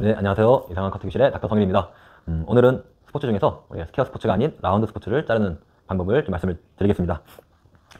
네, 안녕하세요. 이상한 커트 교실의 닥터 성일입니다. 음, 오늘은 스포츠 중에서 우리가 square 스포츠가 아닌 라운드 스포츠를 자르는 방법을 좀 말씀을 드리겠습니다.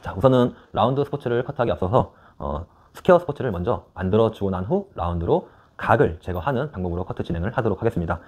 자, 우선은 라운드 스포츠를 커트하기 앞서서 어, square 스포츠를 먼저 만들어 주고 난 후 라운드로 각을 제거하는 방법으로 커트 진행을 하도록 하겠습니다.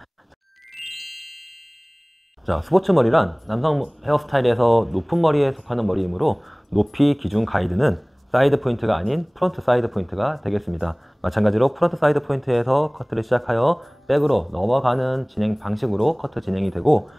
자, 스포츠 머리란 남성 헤어스타일에서 높은 머리에 속하는 머리이므로 높이 기준 가이드는 side point가 아닌 front side point가 되겠습니다. 마찬가지로 front side point에서 커트를 시작하여 백으로 넘어가는 진행 방식으로 커트 진행이 되고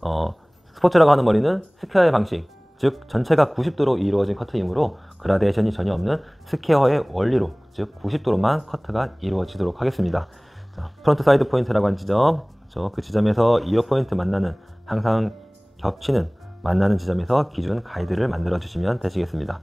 어, 스포츠라고 하는 머리는 square의 방식, 즉 전체가 90도로 이루어진 커트이므로 그라데이션이 전혀 없는 square의 원리로 즉 90도로만 커트가 이루어지도록 하겠습니다. 자, front side point라고 하는 지점, 그그 지점에서 ear point 만나는 항상 겹치는 만나는 지점에서 기준 가이드를 만들어 주시면 되시겠습니다.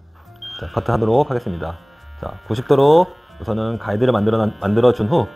자, 커트 하도록 하겠습니다. 자, 90도로 우선은 가이드를 만들어, 만들어 준 후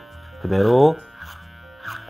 그대로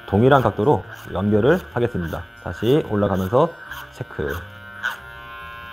동일한 각도로 연결을 하겠습니다. 다시 올라가면서 체크.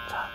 자,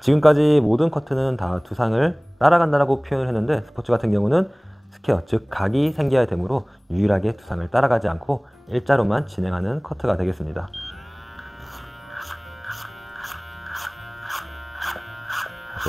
지금까지 모든 커트는 다 두상을 따라간다라고 표현을 했는데 스포츠 같은 경우는 square, 즉 각이 생겨야 되므로 유일하게 두상을 따라가지 않고 일자로만 진행하는 커트가 되겠습니다.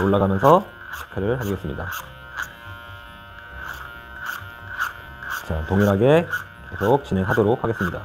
올라가면서 체크를 하겠습니다. 자, 동일하게 계속 진행하도록 하겠습니다.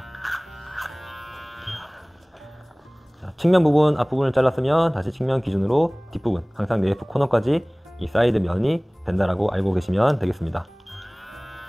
자, 측면 부분 앞부분을 잘랐으면 다시 측면 기준으로 뒷부분 항상 nape 코너까지 이 사이드 면이 된다라고 알고 계시면 되겠습니다.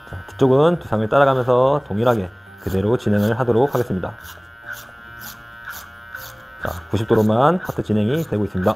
자, 뒤쪽은 두상을 따라가면서 동일하게 그대로 진행을 하도록 하겠습니다. 자, 90도로만 커트 진행이 되고 있습니다.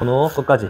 자, 코너 끝까지.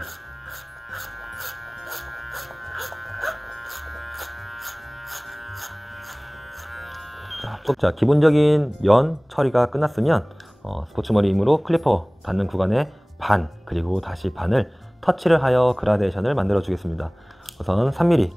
자, 또- 자, 기본적인 면 처리가 끝났으면 어, 스포츠 머리이므로 클리퍼 닿는 구간에 반 그리고 다시 반을 터치를 하여 그라데이션을 만들어 주겠습니다. 우선 3mm,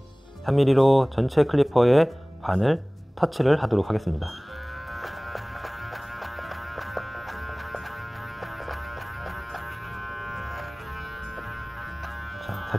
3mm로 전체 클리퍼의 반을 터치를 하도록 하겠습니다.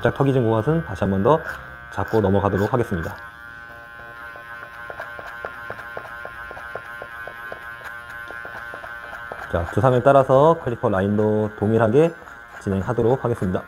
살짝 턱이 진 곳은 다시 한 번 더 잡고 넘어가도록 하겠습니다. 자, 두상을 따라서 클리퍼 라인도 동일하게 진행하도록 하겠습니다.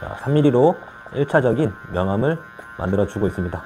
자, 3mm로 1차적인 명암을 만들어 주고 있습니다.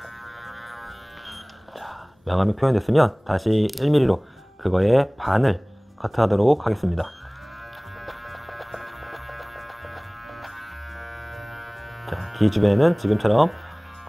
자, 명암이 표현됐으면 다시 1mm로 그거의 반을 커트하도록 하겠습니다. 귀 주변에는 지금처럼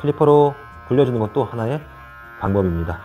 clipper로 굴려주는 것도 하나의 방법입니다.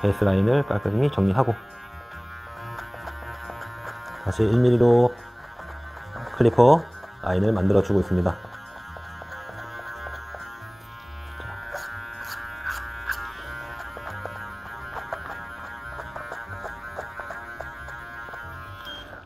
베이스 라인을 깔끔히 정리하고 다시 1mm로 clipper 라인을 만들어 주고 있습니다.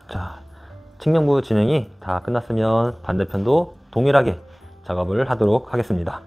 자, 측면부 진행이 다 끝났으면 반대편도 동일하게 작업을 하도록 하겠습니다.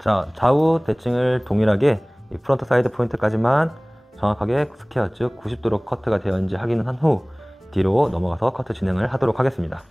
자, 좌우 대칭을 동일하게 이 front side point까지만 정확하게 square 즉 90도로 커트가 되었는지 확인을 한 후 뒤로 넘어가서 커트 진행을 하도록 하겠습니다.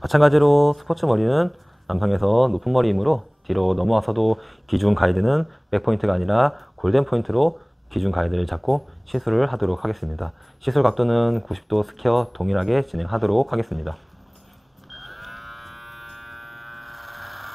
마찬가지로 스포츠 머리는 남성에서 높은 머리이므로 뒤로 넘어와서도 기준 가이드는 back point가 아니라 golden point로 기준 가이드를 잡고 시술을 하도록 하겠습니다. 시술 각도는 90도 square 동일하게 진행하도록 하겠습니다.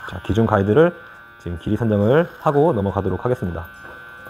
자, 기준 가이드를 지금 길이 선정을 하고 넘어가도록 하겠습니다.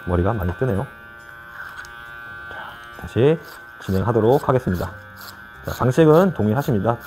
머리가 많이 뜨네요. 자, 다시 진행하도록 하겠습니다. 자, 방식은 동일하십니다.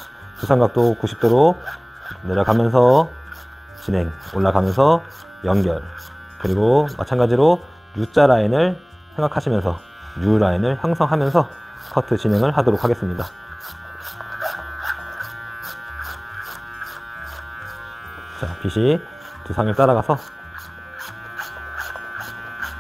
두상각도 90도로 내려가면서 진행, 올라가면서 연결, 그리고 마찬가지로 U자 라인을 생각하시면서 U 라인을 형성하면서 커트 진행을 하도록 하겠습니다. 자, 빛이 두상을 따라가서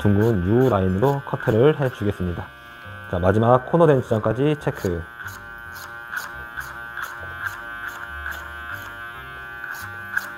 둥근 U 라인으로 커트를 해주겠습니다. 자, 마지막 코너 된 지점까지 체크.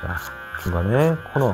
자, 중간에 코너.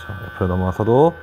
자, 옆으로 넘어와서도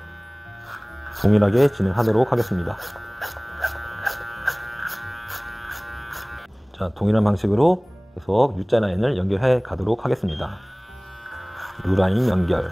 동일하게 진행하도록 하겠습니다. 자, 동일한 방식으로 계속 U자 라인을 연결해 가도록 하겠습니다. U 라인 연결.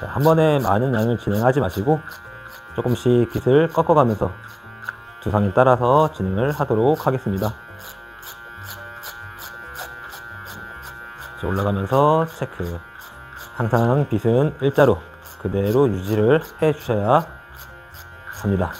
자, 한 번에 많은 양을 진행하지 마시고 조금씩 빗을 꺾어가면서 두상에 따라서 진행을 하도록 하겠습니다. 올라가면서 체크. 항상 빗은 일자로 그대로 유지를 해 주셔야 합니다.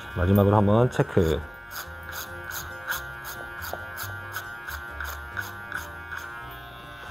자, 마지막으로 한번 체크.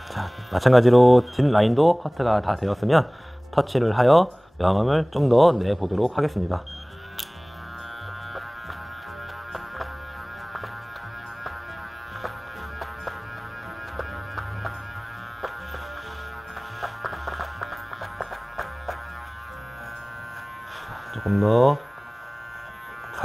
자, 마찬가지로 뒷 라인도 커트가 다 되었으면 터치를 하여 명암을 좀 더 내보도록 하겠습니다.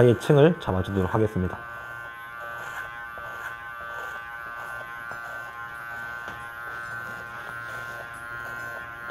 사이의 층을 잡아주도록 하겠습니다.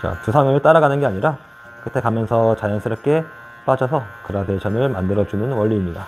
자, 두상을 따라가는 게 아니라 끝에 가면서 자연스럽게 빠져서 그라데이션을 만들어주는 원리입니다.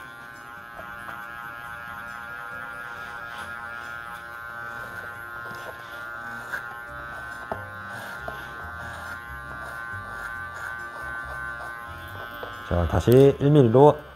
자, 다시 1mm로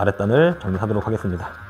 아랫단을 정리하도록 하겠습니다.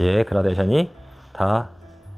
자, 뒤에 그라데이션이 다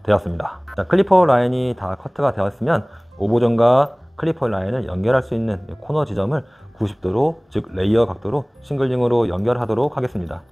되었습니다. 자, clipper 라인이 다 커트가 되었으면 over zone과 clipper 라인을 연결할 수 있는 이 코너 지점을 90도로 즉 layer 각도로 shingling으로 연결하도록 하겠습니다.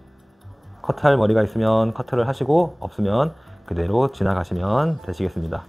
커트할 머리가 있으면 커트를 하시고 없으면 그대로 지나가시면 되시겠습니다.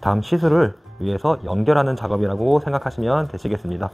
다음 시술을 위해서 연결하는 작업이라고 생각하시면 되시겠습니다.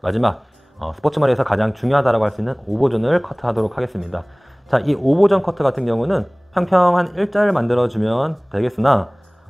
마지막 어, 스포츠 머리에서 가장 중요하다고 할 수 있는 over zone을 커트하도록 하겠습니다. 자, 이 over zone 커트 같은 경우는 평평한 일자를 만들어주면 되겠으나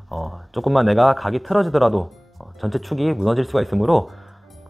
어, 조금만 내가 각이 틀어지더라도 어, 전체 축이 무너질 수가 있으므로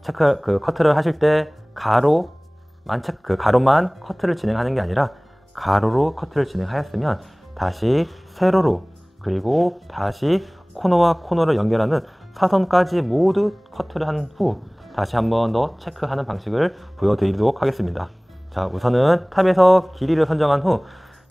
체크 그 커트를 하실 때 가로만 체크 그 가로만 커트를 진행하는 게 아니라 가로로 커트를 진행하였으면 다시 세로로 그리고 다시 코너와 코너를 연결하는 사선까지 모두 커트를 한후 다시 한번 더 체크하는 방식을 보여드리도록 하겠습니다. 자, 우선은 top에서 길이를 선정한 후,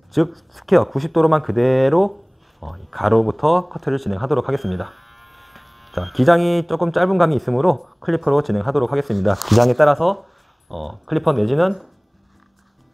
즉 square 90도로만 그대로 어, 가로부터 커트를 진행하도록 하겠습니다. 자, 기장이 조금 짧은 감이 있으므로 clipper로 진행하도록 하겠습니다. 기장에 따라서 어, clipper 내지는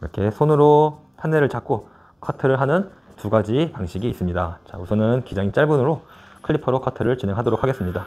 이렇게 손으로 panel을 잡고 커트를 하는 두 가지 방식이 있습니다. 자, 우선은 기장이 짧으므로 clipper로 커트를 진행하도록 하겠습니다.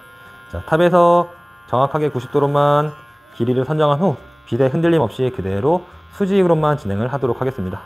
자, top에서 정확하게 90도로만 길이를 선정한 후 빗의 흔들림 없이 그대로 수직으로만 진행을 하도록 하겠습니다.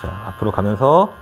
자, 앞으로 가면서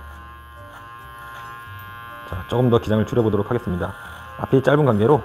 자, 조금 더 기장을 줄여보도록 하겠습니다. 앞이 짧은 관계로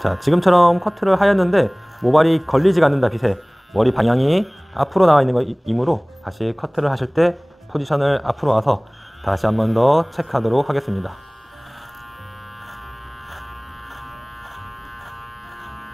자, 지금처럼 커트를 하였는데 모발이 걸리지가 않는다 빗에 머리 방향이 앞으로 나와 있는 거이므로 다시 커트를 하실 때 포지션을 앞으로 와서 다시 한 번 더 체크하도록 하겠습니다.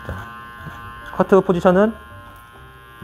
자, 커트 포지션은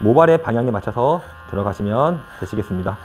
모발의 방향에 맞춰서 들어가시면 되시겠습니다.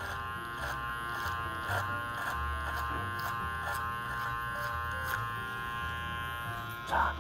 자,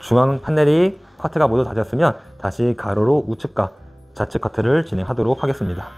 중앙 판넬이 커트가 모두 다 되었으면 다시 가로로 우측과 좌측 커트를 진행하도록 하겠습니다.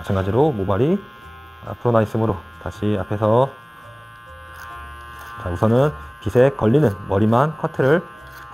마찬가지로 모발이 앞으로 나 있으므로 다시 앞에서 자, 우선은 빛에 걸리는 머리만 커트를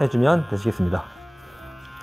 해주면 되시겠습니다.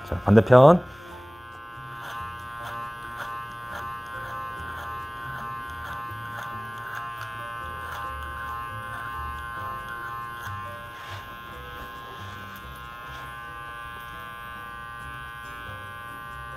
자, 반대편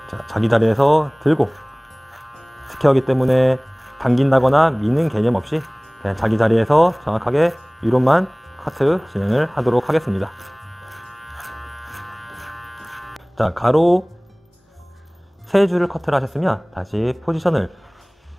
자, 자기 자리에서 들고 스퀘어기 때문에 당긴다거나 미는 개념 없이 그냥 자기 자리에서 정확하게 위로만 커트 진행을 하도록 하겠습니다. 자, 가로 세 줄을 커트를 하셨으면 다시 포지션을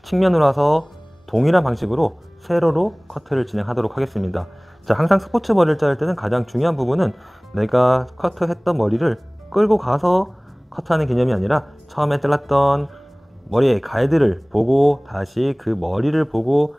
측면으로 와서 동일한 방식으로 세로로 커트를 진행하도록 하겠습니다. 자, 항상 스포츠 머리를 자를 때는 가장 중요한 부분은 내가 커트했던 머리를 끌고 가서 커트하는 개념이 아니라 처음에 잘랐던 머리의 가이드를 보고 다시 그 머리를 보고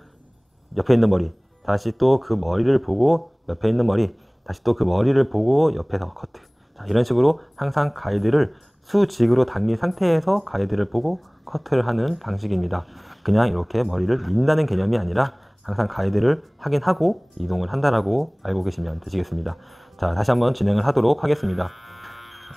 옆에 있는 머리 다시 또 그 머리를 보고 옆에 있는 머리 다시 또 그 머리를 보고 옆에서 커트 자, 이런 식으로 항상 가이드를 수직으로 당긴 상태에서 가이드를 보고 커트를 하는 방식입니다. 그냥 이렇게 머리를 민다는 개념이 아니라 항상 가이드를 확인하고 이동을 한다라고 알고 계시면 되시겠습니다. 자 다시 한번 진행을 하도록 하겠습니다.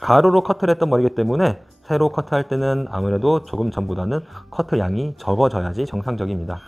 가로로 커트를 했던 머리기 때문에 세로 커트할 때는 아무래도 조금 전보다는 커트 양이 적어져야지 정상적입니다.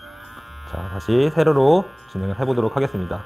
자, 다시 세로로 진행을 해보도록 하겠습니다.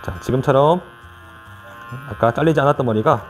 자, 지금처럼 아까 잘리지 않았던 머리가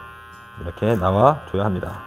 이렇게 나와 줘야 합니다.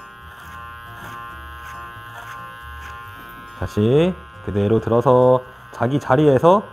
다시 그대로 들어서 자기 자리에서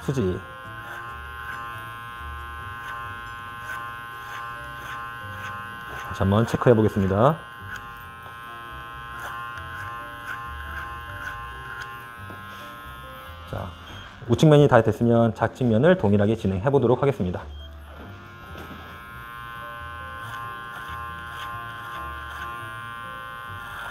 수직 다시 한번 체크해 보겠습니다. 자, 우측면이 다 됐으면 좌측면을 동일하게 진행해 보도록 하겠습니다.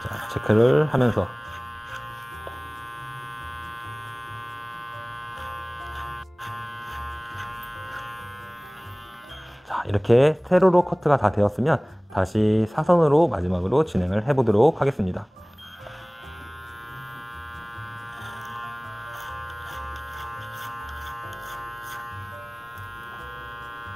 자, 체크를 하면서 자, 이렇게 세로로 커트가 다 되었으면 다시 사선으로 마지막으로 진행을 해 보도록 하겠습니다.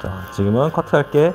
자, 지금은 커트할 게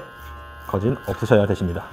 거진 없으셔야 되십니다.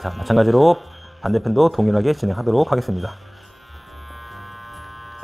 자, 마찬가지로 반대편도 동일하게 진행하도록 하겠습니다.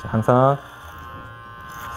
자, 항상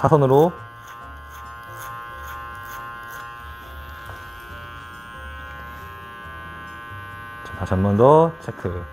사선으로 자, 다시 한 번 더 체크.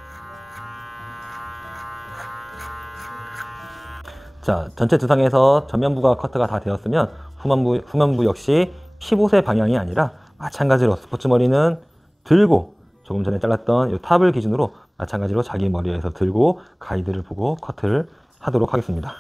자, 전체 두상에서 전면부가 커트가 다 되었으면 후면부, 후면부 역시 피봇의 방향이 아니라 마찬가지로 스포츠 머리는 들고 조금 전에 잘랐던 이 탑을 기준으로 마찬가지로 자기 머리에서 들고 가이드를 보고 커트를 하도록 하겠습니다.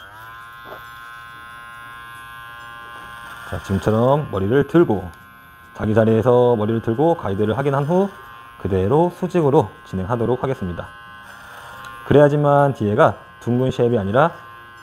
자, 지금처럼 머리를 들고 자기 자리에서 머리를 들고 가이드를 확인한 후 그대로 수직으로 진행하도록 하겠습니다. 그래야지만 뒤에가 둥근 shape이 아니라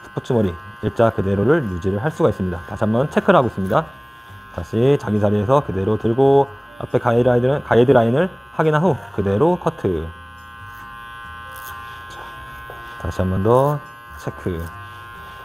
스포츠 머리 일자 그대로를 유지를 할 수가 있습니다. 다시 한번 체크를 하고 있습니다. 다시 자기 자리에서 그대로 들고 앞에 가이드라인을, 가이드라인을 확인한 후 그대로 커트. 자, 다시 한번 더 체크.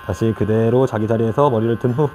다시 그대로 자기 자리에서 머리를 든 후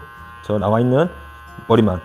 저 나와 있는 머리만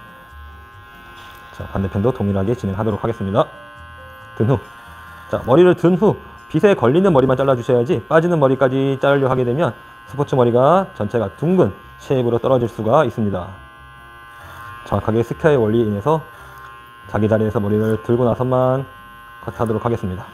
자 반대편도 동일하게 진행하도록 하겠습니다. 든 후. 자 머리를 든후 빗에 걸리는 머리만 잘라 주셔야지 빠지는 머리까지 자르려 하게 되면 스포츠 머리가 전체가 둥근 shape으로 떨어질 수가 있습니다. 정확하게 square의 원리에 인해서 자기 자리에서 머리를 들고 나서만 커트하도록 하겠습니다.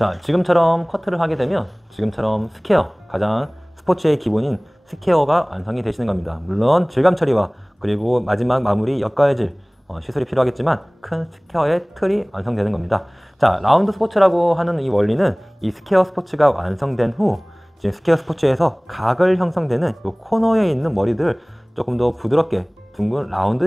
자, 지금처럼 커트를 하게 되면 지금처럼 square, 가장 스포츠의 기본인 square가 완성이 되시는 겁니다. 물론 질감 처리와 그리고 마지막 마무리 역가해질 어, 시술이 필요하겠지만 큰 square의 틀이 완성되는 겁니다. 자, 라운드 스포츠라고 하는 이 원리는 이 square 스포츠가 완성된 후 지금 square 스포츠에서 각을 형성되는 이 코너에 있는 머리들을 조금 더 부드럽게 둥근 라운드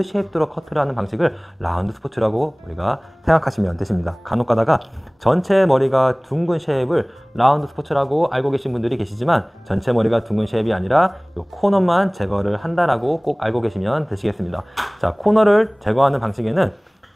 shape으로 커트를 하는 방식을 라운드 스포츠라고 우리가 생각하시면 되십니다. 간혹 가다가 전체 머리가 둥근 shape을 라운드 스포츠라고 알고 계신 분들이 계시지만 전체 머리가 둥근 shape이 아니라 이 코너만 제거를 한다라고 꼭 알고 계시면 되시겠습니다. 자, 코너를 제거하는 방식에는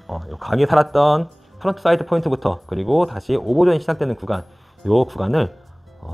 어, 요 각이 살았던 front side point부터 그리고 다시 over zone이 시작되는 구간 이 구간을 어,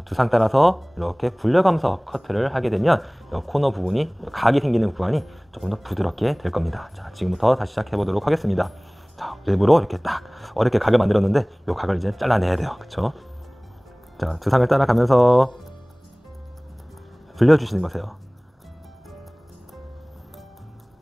두상 따라서 이렇게 굴려가면서 커트를 하게 되면 이 코너 부분이 각이 생기는 구간이 조금 더 부드럽게 될 겁니다. 자, 지금부터 다시 시작해 보도록 하겠습니다. 자, 일부러 이렇게 딱 어렵게 각을 만들었는데 이 각을 이제 잘라내야 돼요. 그렇죠? 자, 두상을 따라가면서 굴려주시는 거예요.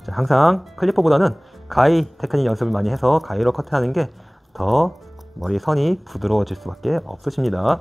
자, 항상 clipper보다는 가위 테크닉 연습을 많이 해서 가위로 커트하는 게 더 머리 선이 부드러워질 수밖에 없으십니다.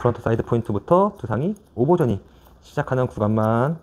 front side point부터 두상이 over zone이 시작하는 구간만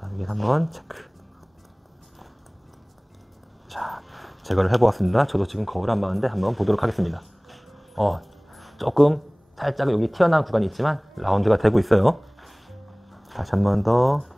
자, 위에 한번 체크. 자, 제거를 해보았습니다. 저도 지금 거울 안 봤는데 한번 보도록 하겠습니다. 어, 조금 살짝 여기 튀어나온 구간이 있지만 라운드가 되고 있어요. 다시 한번 더.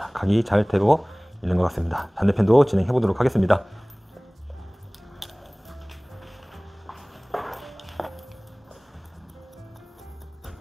자, 각이 잘 되고 있는 것 같습니다. 반대편도 진행해 보도록 하겠습니다.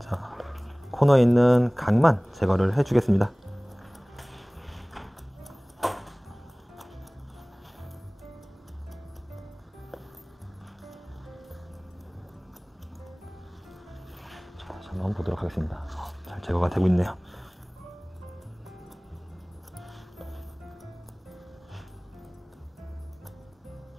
자, 코너에 있는 각만 제거를 해 주겠습니다. 자, 다시 한번 보도록 하겠습니다. 어, 잘 제거가 되고 있네요.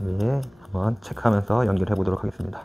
위에 한번 체크하면서 연결해 보도록 하겠습니다.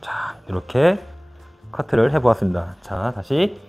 자, 이렇게 커트를 해 보았습니다. 자, 다시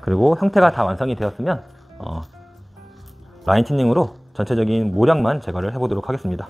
그리고 형태가 다 완성이 되었으면 어, 라인 thinning으로 전체적인 모량만 제거를 해 보도록 하겠습니다.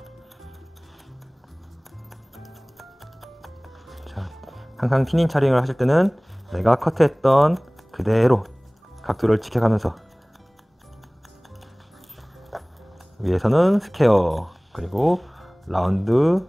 자, 항상 티닝 차링을 하실 때는 내가 커트했던 그대로 각도를 지켜가면서 위에서는 square 그리고 라운드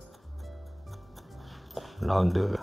라운드.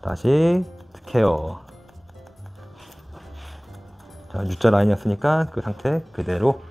다시 square. 자 U자 라인이었으니까 그 상태 그대로.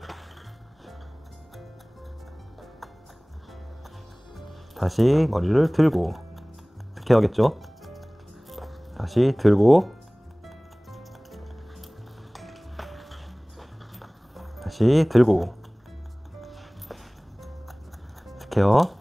다시 머리를 들고. square겠죠? 다시 들고 다시 들고 square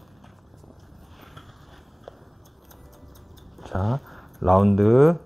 자 라운드.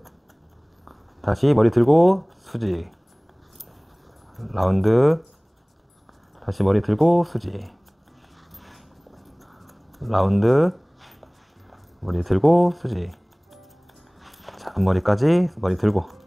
다시 머리 들고 수직. 라운드. 다시 머리 들고 수직. 라운드. 머리 들고 수직. 자 앞머리까지 머리 들고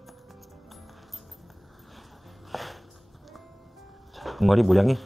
앞머리 모양이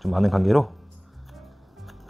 좀 많은 관계로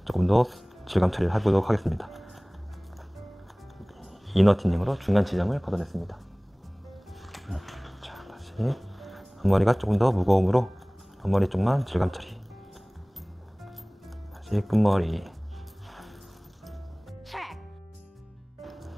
조금 더 질감 처리를 해보도록 하겠습니다 이너 티닝으로 중간 지점을 걷어냈습니다. 음, 자, 다시 앞머리가 조금 더 무거움으로 앞머리 쪽만 질감 처리. 다시 끝머리.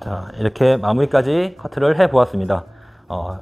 자, 이렇게 마무리까지 커트를 해 보았습니다. 어,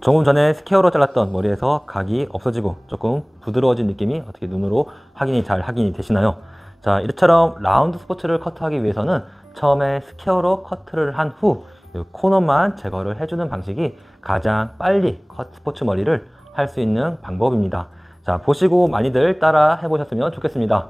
조금 전에 square로 잘랐던 머리에서 각이 없어지고 조금 부드러워진 느낌이 어떻게 눈으로 확인이 잘 확인이 되시나요? 자, 이처럼 라운드 스포츠를 커트하기 위해서는 처음에 square로 커트를 한 후 코너만 제거를 해주는 방식이 가장 빨리 컷 스포츠 머리를 할 수 있는 방법입니다. 자, 보시고 많이들 따라 해보셨으면 좋겠습니다.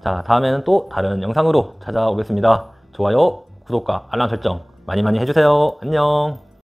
자, 다음에는 또 다른 영상으로 찾아오겠습니다. 좋아요, 구독과 알람 설정 많이 많이 해주세요. 안녕.